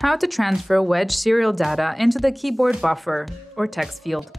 How to transfer wedge serial data into the keyboard buffer or text field.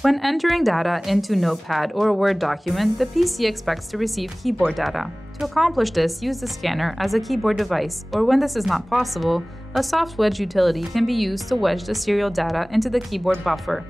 When entering data into Notepad or a Word document, the PC expects to receive keyboard data. To accomplish this, use the scanner as a keyboard device, or when this is not possible, a soft wedge utility can be used to wedge the serial data into the keyboard buffer.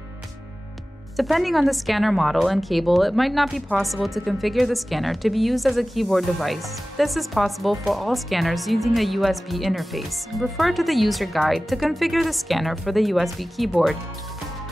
Depending on the scanner model and cable, it might not be possible to configure the scanner to be used as a keyboard device. This is possible for all scanners using a USB interface. Refer to the user guide to configure the scanner for the USB keyboard.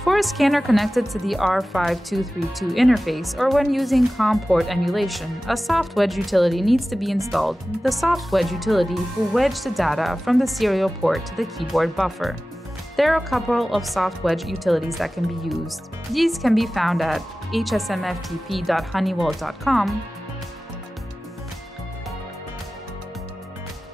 For a scanner connected to the RS232 interface or when using COM port emulation, a soft wedge utility needs to be installed. The soft wedge utility will wedge the data from the serial port to the keyboard buffer. There are a couple of soft wedge utilities that can be used. These can be found at hsmftp.honeywell.com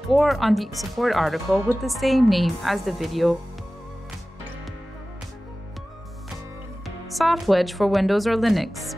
or on the support article with the same name as the video. SoftWedge for Windows or Linux.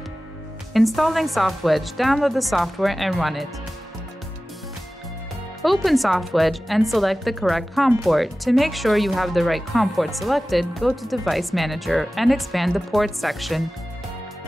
Installing SoftWedge, download the software and run it. Open SoftWedge and select the correct COM port. To make sure you have the right COM port selected, go to Device Manager and expand the Ports section.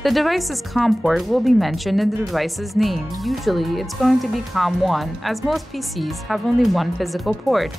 The device's COM port will be mentioned in the device's name. Usually, it's going to be COM1, as most PCs have only one physical port.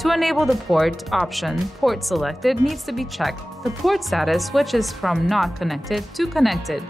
To enable the port option, port selected needs to be checked. The port status switches from not connected to connected.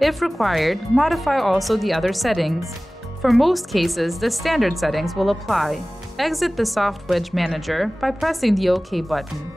If required, modify also the other settings. For most cases, the standard settings will apply. Exit the SoftWedge Manager by pressing the OK button.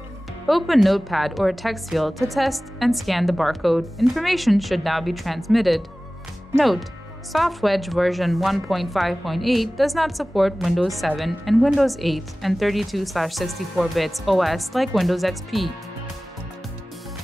Open Notepad or a text field to test and scan the barcode. Information should now be transmitted. Note: SoftWedge version 1.5.8 does not support Windows 7 and Windows 8 and 32/64 bits OS like Windows XP.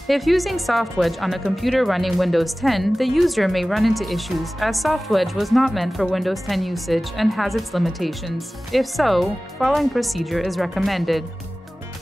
If using SoftWedge on a computer running Windows 10, the user may run into issues as SoftWedge was not meant for Windows 10 usage and has its limitations. If so, following procedure is recommended.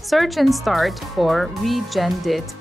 Search and start for regedit.msc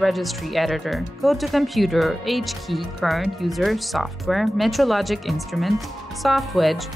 registry editor. Go to Computer, H key, Current User, Software, Metrologic Instrument, SoftWedge.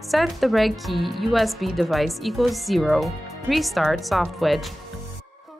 Set the reg key USB device equals 0. Restart SoftWedge.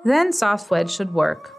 Then SoftWedge should work.